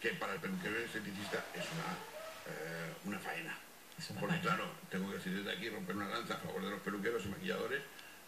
que para el peluquero y esteticista es una, eh, una faena. Una Porque faena. claro, tengo que decir desde aquí, romper una lanza a favor de los peluqueros y maquilladores,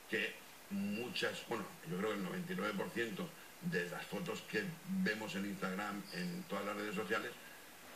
que muchas, bueno, yo creo que el 99% de las fotos que vemos en Instagram, en todas las redes sociales,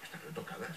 están retocadas.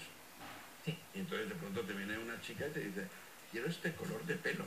Sí. Y entonces de pronto te viene una chica y te dice, quiero este color de pelo.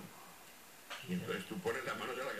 Y entonces tú pones las manos en la